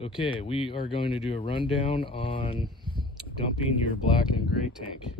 Okay, we are going to do a rundown on dumping your black and gray tank.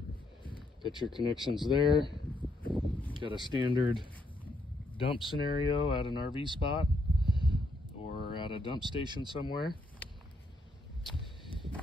Got your connections there. Got a standard dump scenario at an RV spot or at a dump station somewhere.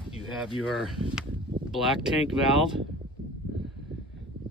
You have your black tank valve.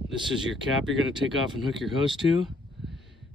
This is your cap you're going to take off and hook your hose to.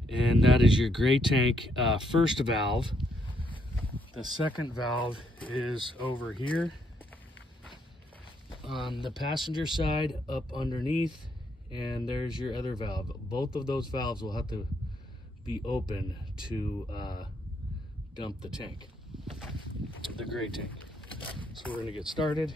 And that is your gray tank uh, first valve. The second valve is over here on the passenger side up underneath and there's your other valve. Both of those valves will have to be open to uh, dump the tank, the gray tank. So we're gonna get started.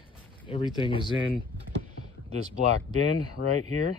Everything is in this black bin right here.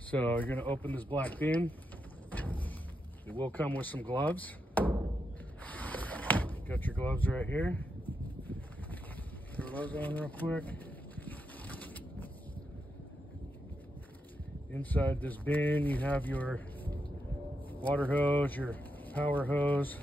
So you're gonna open this black bin. It will come with some gloves. Your gloves right here. Throw those on real quick. Inside this bin, you have your water hose, your power hose,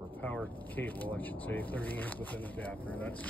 or power cable, I should say, 30 amp with an adapter. That's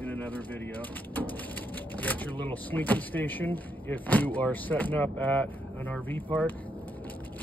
in another video. You got your little slinky station if you are setting up at an RV park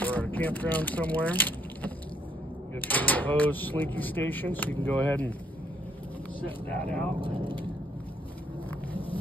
or a campground somewhere. Hose slinky station, so you can go ahead and set that out.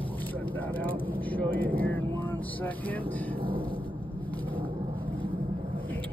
We'll set that out and show you here in one second.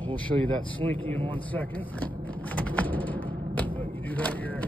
We'll show you that slinky in one second. But you do have your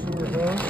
sewer hose.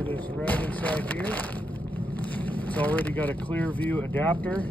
It is right inside here. It's already got a clear view adapter.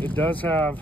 It does have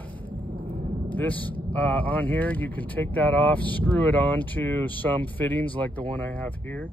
this uh, on here. You can take that off, screw it on to some fittings like the one I have here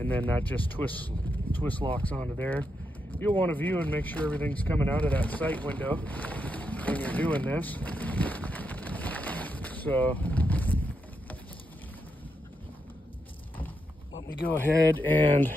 and then that just twists twist locks onto there. You'll want to view and make sure everything's coming out of that sight window when you're doing this. So let me go ahead and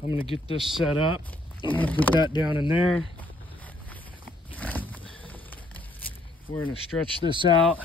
I'm going to get this set up. I'm going to put that down in there. We're to stretch this out.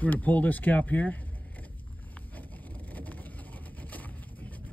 We're gonna pull this cap here.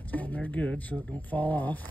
It's on there good so it don't fall off.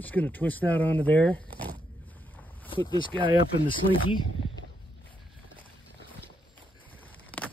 Just gonna twist that onto there. Put this guy up in the slinky.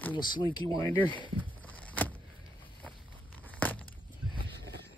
Little slinky winder.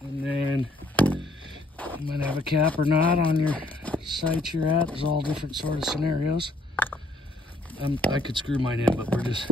And then you might have a cap or not on your site you're at. There's all different sort of scenarios. I'm, I could screw mine in, but we're just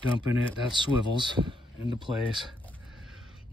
dumping it. That swivels into place.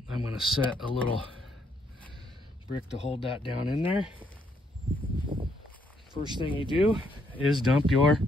I'm gonna set a little brick to hold that down in there. First thing you do is dump your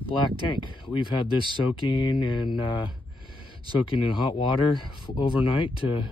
black tank. We've had this soaking and uh, soaking in hot water overnight to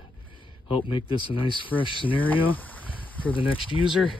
help make this a nice fresh scenario for the next user.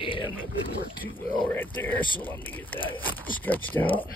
And that didn't work too well right there, so let me get that stretched out.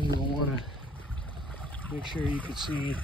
You'll want to make sure you can see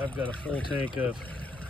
I've got a full tank of,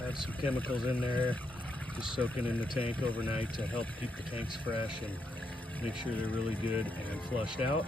I have some chemicals in there, just soaking in the tank overnight to help keep the tanks fresh and make sure they're really good and flushed out.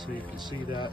So you can see that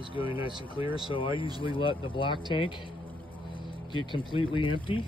is going nice and clear. So I usually let the black tank get completely empty.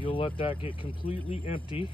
You'll let that get completely empty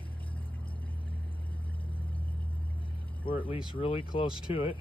or at least really close to it.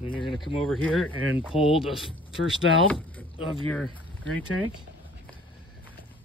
Then you're gonna come over here and pull the first valve of your gray tank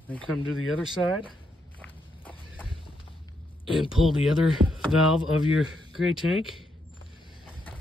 and come to the other side and pull the other valve of your gray tank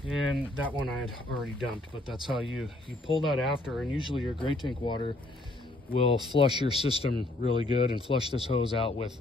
and that one I had already dumped, but that's how you, you pull that after, and usually your gray tank water will flush your system really good and flush this hose out with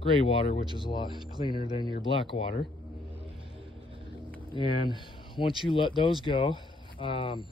gray water, which is a lot cleaner than your black water. And once you let those go, um,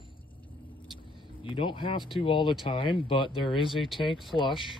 you don't have to all the time, but there is a tank flush.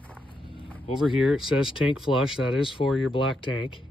Over here it says tank flush, that is for your black tank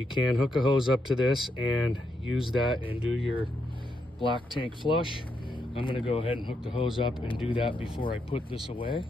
you can hook a hose up to this and use that and do your black tank flush. I'm gonna go ahead and hook the hose up and do that before I put this away.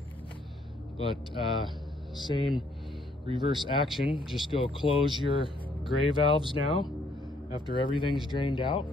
But uh, same reverse action, just go close your gray valves now after everything's drained out.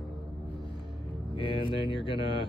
And then you're gonna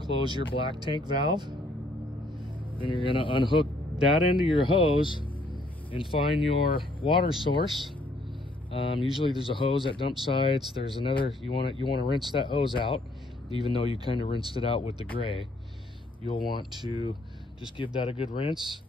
close your black tank valve. Then you're gonna unhook that end of your hose and find your water source. Um, usually there's a hose at dump sites. There's another, you want to you want to rinse that hose out, even though you kind of rinsed it out with the gray. You'll want to just give that a good rinse.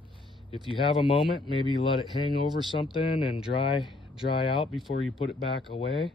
If you have a moment, maybe let it hang over something and dry dry out before you put it back away.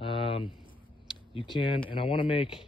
Um, you can, and I want to make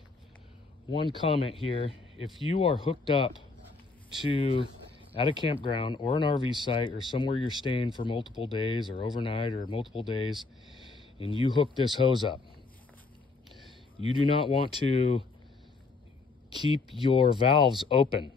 one comment here. If you are hooked up to at a campground or an RV site or somewhere you're staying for multiple days or overnight or multiple days and you hook this hose up, you do not want to keep your valves open.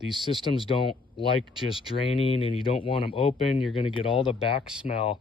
These systems don't like just draining and you don't want them open. You're going to get all the back smell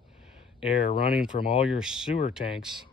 air running from all your sewer tanks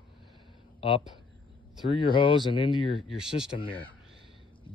up through your hose and into your, your system there.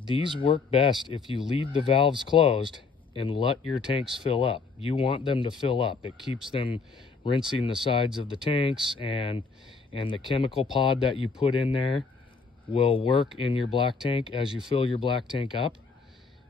These work best if you leave the valves closed and let your tanks fill up. You want them to fill up. It keeps them rinsing the sides of the tanks and and the chemical pod that you put in there will work in your black tank as you fill your black tank up.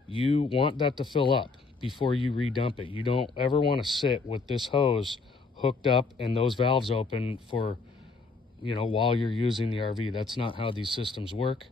You want that to fill up before you redump it. You don't ever want to sit with this hose hooked up and those valves open for, you know, while you're using the RV. That's not how these systems work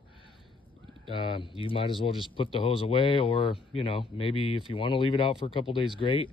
uh, you might as well just put the hose away or, you know, maybe if you want to leave it out for a couple days, great.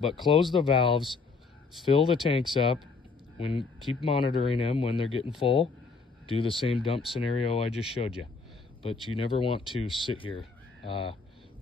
But close the valves, fill the tanks up, when keep monitoring them when they're getting full. Do the same dump scenario I just showed you. But you never want to sit here uh,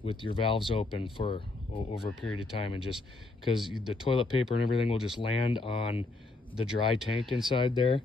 with your valves open for over a period of time and just because the toilet paper and everything will just land on the dry tank inside there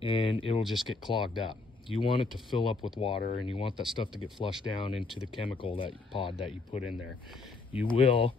and it will just get clogged up you want it to fill up with water and you want that stuff to get flushed down into the chemical that pod that you put in there. You will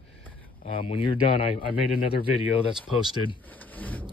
um, when you're done I, I made another video that's posted.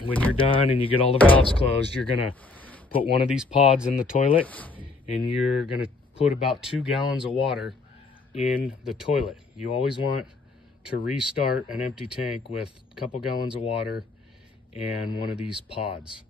When you're done and you get all the valves closed you're gonna put one of these pods in the toilet and you're gonna put about two gallons of water in the toilet. You always want to restart an empty tank with a couple gallons of water and one of these pods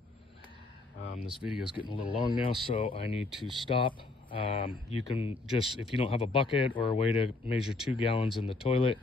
um, this video is getting a little long now, so I need to stop. Um, you can just, if you don't have a bucket or a way to measure two gallons in the toilet,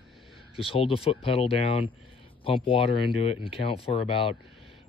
just hold the foot pedal down, pump water into it, and count for about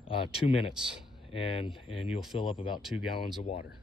uh, two minutes, and, and you'll fill up about two gallons of water.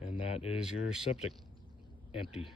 And that is your septic empty.